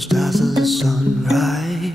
stars of the sunrise.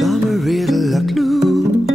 Are riddle a clue.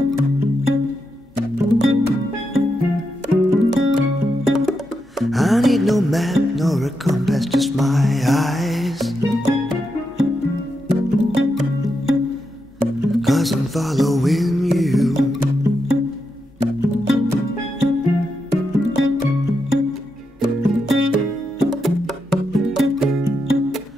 I need no map nor a compass, just my eyes.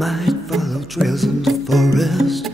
Might follow trails in the forest.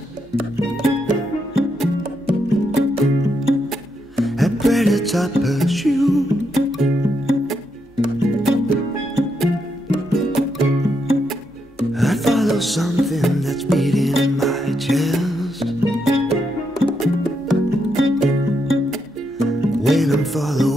A predator pursue. I follow something that's beating in my chest. When I'm following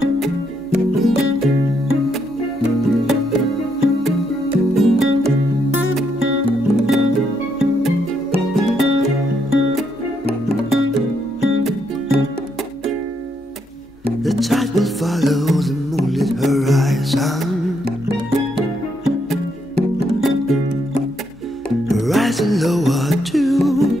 Lower too.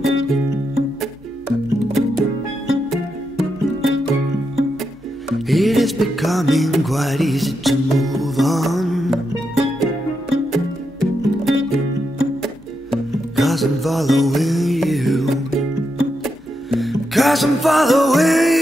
It is becoming quite easy to move on. Cause I'm following you. Cause I'm following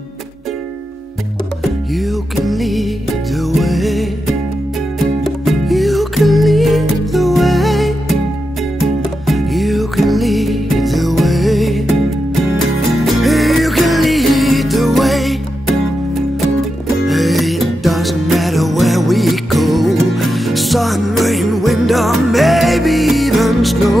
Sun, rain, wind, or maybe even snow.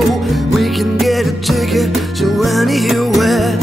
We can get a ticket to anywhere.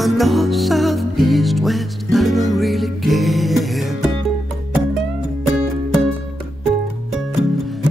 A north, south, east, west. I don't really care.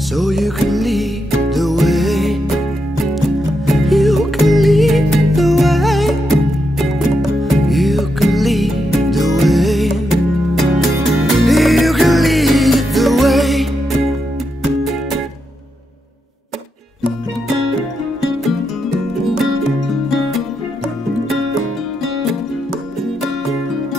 So you can.